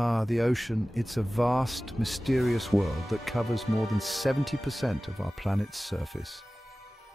Ah, the ocean. It's a vast, mysterious world that covers more than 70% of our planet's surface.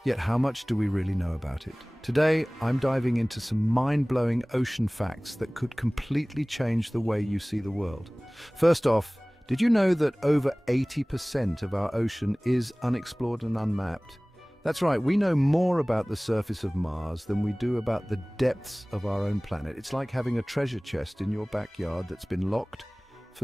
Yet how much do we really know about it? Today, I'm diving into some mind-blowing ocean facts that could completely change the way you see the world. First off, did you know that over 80% of our ocean is unexplored and unmapped? That's right, we know more about the surface of Mars than we do about the depths of our own planet. It's like having a treasure chest in your backyard that's been locked for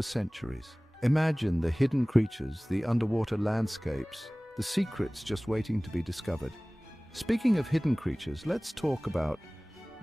centuries. Imagine the hidden creatures, the underwater landscapes, the secrets just waiting to be discovered. Speaking of hidden creatures, let's talk about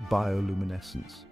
bioluminescence.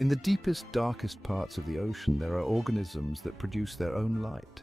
In the deepest, darkest parts of the ocean, there are organisms that produce their own light.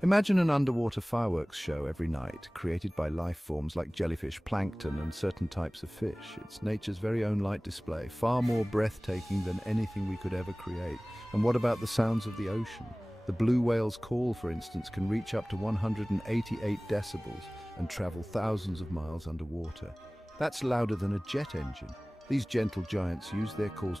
Imagine an underwater fireworks show every night, created by life forms like jellyfish, plankton and certain types of fish. It's nature's very own light display, far more breathtaking than anything we could ever create. And what about the sounds of the ocean? The blue whale's call, for instance, can reach up to 188 decibels and travel thousands of miles underwater. That's louder than a jet engine. These gentle giants use their calls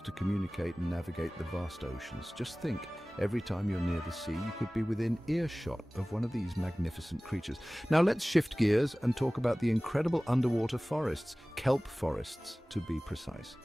to communicate and navigate the vast oceans. Just think, every time you're near the sea, you could be within earshot of one of these magnificent creatures. Now let's shift gears and talk about the incredible underwater forests, kelp forests to be precise.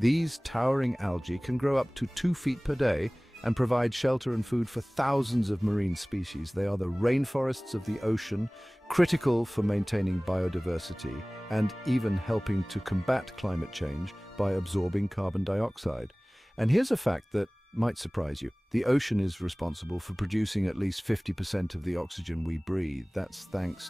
These towering algae can grow up to two feet per day and provide shelter and food for thousands of marine species. They are the rainforests of the ocean, critical for maintaining biodiversity and even helping to combat climate change by absorbing carbon dioxide. And here's a fact that might surprise you. The ocean is responsible for producing at least 50% of the oxygen we breathe. That's thanks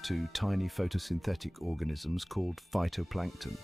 to tiny photosynthetic organisms called phytoplankton.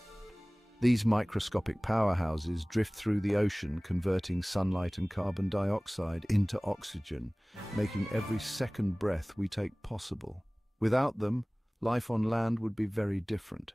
These microscopic powerhouses drift through the ocean, converting sunlight and carbon dioxide into oxygen, making every second breath we take possible. Without them, life on land would be very different.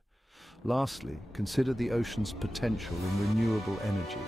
Lastly, consider the ocean's potential in renewable energy.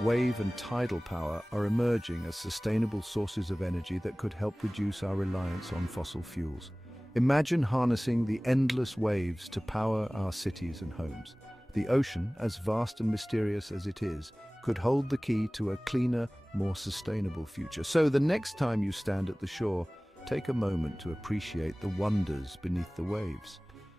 Wave and tidal power are emerging as sustainable sources of energy that could help reduce our reliance on fossil fuels. Imagine harnessing the endless waves to power our cities and homes. The ocean, as vast and mysterious as it is, could hold the key to a cleaner, more sustainable future. So the next time you stand at the shore, take a moment to appreciate the wonders beneath the waves.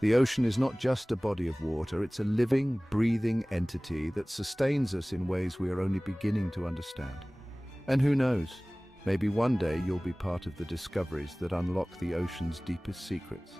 The ocean is not just a body of water, it's a living, breathing entity that sustains us in ways we are only beginning to understand. And who knows, maybe one day you'll be part of the discoveries that unlock the ocean's deepest secrets.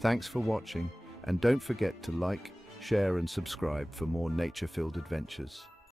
Thanks for watching, and don't forget to like, share and subscribe for more nature-filled adventures.